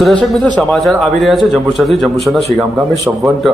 તો દર્શક મિત્રો, સમાચાર આવી રહ્યા છે. જંબુસરથી જંબુસરના શ્રીગામ ગામે સંવંત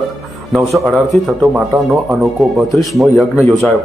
નવસો અઢારથી થતો માતાનો અનોખો બત્રીસમો યજ્ઞ યોજાયો.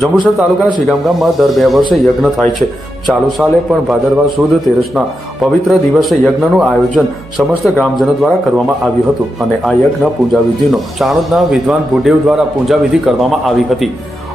જંબુસર તાલુકાના શ્રીગામ ગામમાં દર બે વર્ષે યજ્ઞ થાય છે. ચાલુ સાલે પણ ભાદરવા સુદ તેરસના પવિત્ર દિવસે યજ્ઞનું આયોજન સમસ્ત ગ્રામજનો દ્વારા કરવામાં આવ્યું હતું અને આ યજ્ઞ પૂજાવિધિનો ચાણોદના વિદ્વાન ભૂદેવ દ્વારા પૂજાવિધિ કરવામાં આવી હતી.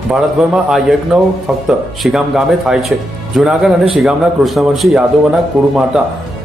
ભારતભરમાં આ યજ્ઞ ફક્ત શ્રીગામ ગામે થાય છે. જુનાગઢ અને શ્રીગામના કૃષ્ણવંશી યાદવોના કુળ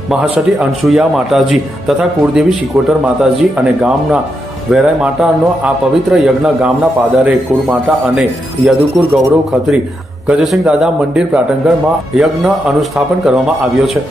માતા મહાસતી અનસુયા માતાજી તથા કુળદેવી શિકોટર માતાજી અને ગામના વેરાય માતાનો આ પવિત્ર યજ્ઞ ગામના પાદરે કુર માતા અને યદુકુર ગૌરવ ખત્રી ગજસિંહ દાદા મંદિર પ્રાટંગણમાં યજ્ઞ અનુસ્થાપન કરવામાં આવ્યો છે.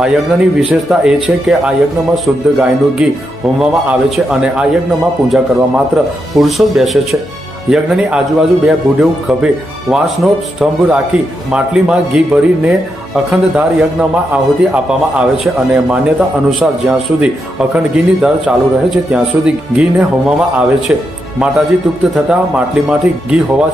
આ યજ્ઞની વિશેષતા એ છે કે આ યજ્ઞમાં શુદ્ધ ગાયનું ઘી હોમવામાં આવે છે અને આ યજ્ઞમાં પૂજા કરવા માત્ર પુરુષો જ બેસે છે. યજ્ઞની આજુબાજુ બે ભૂડેવ ખભે વાંસનો સ્તંભ રાખી માટલીમાં ઘી ભરીને અખંડધાર યજ્ઞમાં આહુતિ આપવામાં આવે છે અને માન્યતા અનુસાર જ્યાં સુધી અખંડ ઘીની દર ચાલુ રહે છે, ત્યાં સુધી ઘીને હોમવામાં આવે છે. માતાજી તૃપ્ત થતા માટલીમાંથી ઘી હોવા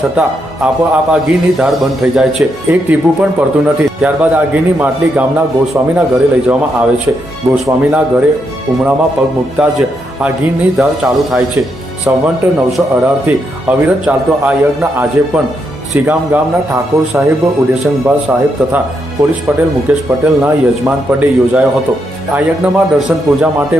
છતાં આપોઆપ આ ઘીની ધાર બંધ થઈ જાય છે. એક ટીપું પણ પડતું નથી. ત્યારબાદ આ ઘીની માટલી ગામના ગોસ્વામીના ઘરે લઈ જવામાં આવે છે. ગોસ્વામીના ઘરે ઉમરામાં પગ મૂકતા જ આ ઘીની ધાર ચાલુ થાય છે. સંવંત નવસો અઢારથી. અવિરત ચાલતો આ યજ્ઞ આજે પણ શ્રીગામ ગામના ઠાકોર સાહેબ ઉદયસિંહભાઈ સાહેબ તથા પોલીસ પટેલ, મુકેશ પટેલના યજમાન પદે યોજાયો હતો. આ યજ્ઞમાં દર્શન પૂજા માટે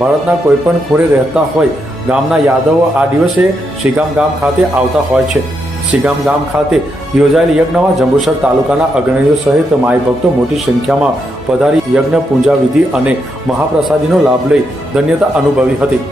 ભારતના કોઈપણ ખૂણે રહેતા હોય, ગામના યાદવો આ દિવસે શ્રીગામ ગામ ખાતે આવતા હોય છે. શ્રીગામ ગામ ખાતે યોજાયેલ યજ્ઞમાં જંબુસર તાલુકાના અગ્રણીઓ સહિત માય ભક્તો મોટી સંખ્યામાં પધારી યજ્ઞ પૂજા વિધિ અને મહાપ્રસાદીનો લાભ લઈ ધન્યતા અનુભવી હતી.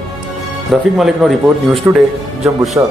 રફીક મલિકનો રિપોર્ટ ન્યૂઝ ટુડે જંબુસર.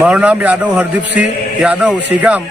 મારું નામ યાદવ હરદીપસિંહ યાદવ સિગામ.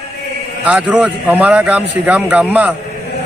આજરોજ અમારા ગામ સિગામ ગામમાં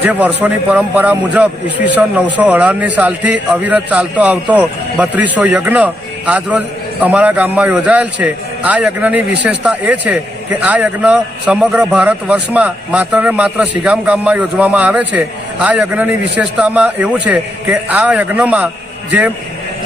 જે વર્ષોની પરંપરા મુજબ ઈસવીસન નવસો અઢારની સાલથી અવિરત ચાલતો આવતો બત્રીસો યજ્ઞ આજરોજ અમારા ગામમાં યોજાયેલ છે. આ યજ્ઞની વિશેષતા એ છે કે આ યજ્ઞ સમગ્ર ભારત વર્ષમાં માત્ર ને માત્ર શિગામ ગામમાં યોજવામાં આવે છે. આ યજ્ઞની વિશેષતામાં એવું છે કે આ યજ્ઞમાં જે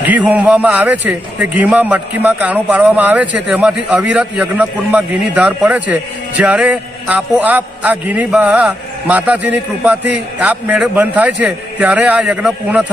ઘી હોમવામાં આવે છે, તે ઘીમાં મટકીમાં કાણું પાડવામાં આવે છે, તેમાંથી અવિરત યજ્ઞકુંડમાં ઘીની ધાર પડે છે. જ્યારે આપોઆપ આ ઘીની બહાર માતાજીની કૃપાથી આપ મેળે બંધ થાય છે, ત્યારે આ યજ્ઞ પૂર્ણ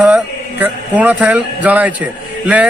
પૂર્ણ થયેલ જણાય છે. એટલે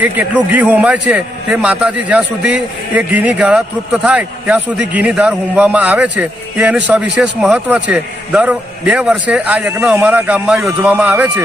એ કેટલું ઘી હોમાય છે તે માતાજી જ્યાં સુધી એ ઘીની ગાળા તૃપ્ત થાય, ત્યાં સુધી ઘીની ધાર હોમવામાં આવે છે. એ એનું સવિશેષ મહત્વ છે. દર બે વર્ષે આ યજ્ઞ અમારા ગામમાં યોજવામાં આવે છે.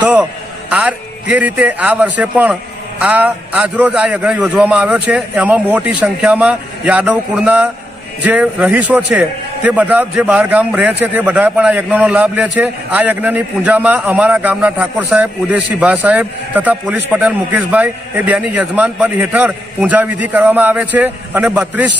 તો આ તે રીતે આ વર્ષે પણ આ આજરોજ આ યજ્ઞ યોજવામાં આવ્યો છે. એમાં મોટી સંખ્યામાં યાદવ કુળના જે રહીશો છે તે બધા જે બહાર ગામ રહે છે તે બધા પણ આ યજ્ઞનો લાભ લે છે. આ યજ્ઞની પૂજામાં અમારા ગામના ઠાકોર સાહેબ ઉદયસિંહ ભા સાહેબ તથા પોલીસ પટેલ મુકેશભાઈ એ બેની યજમાન પદ હેઠળ પૂજા વિધિ કરવામાં આવે છે અને બત્રીસ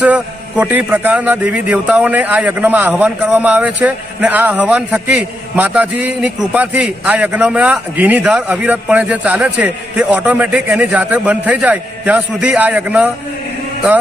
કોટી પ્રકારના દેવી દેવતાઓને આ યજ્ઞમાં આહવાન કરવામાં આવે છે અને આ આહવાન થકી માતાજીની કૃપાથી આ યજ્ઞમાં ઘીની ધાર અવિરતપણે જે ચાલે છે તે ઓટોમેટિક એની જાતે બંધ થઈ જાય ત્યાં સુધી આ યજ્ઞ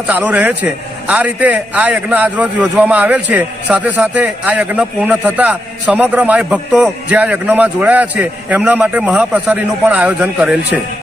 ચાલુ રહે છે. આ રીતે આ યજ્ઞ આજરોજ યોજવામાં આવેલ છે. સાથે સાથે આ યજ્ઞ પૂર્ણ થતા સમગ્ર માય ભક્તો જે આ યજ્ઞમાં જોડાયા છે, એમના માટે મહાપ્રસાદીનું પણ આયોજન કરેલ છે.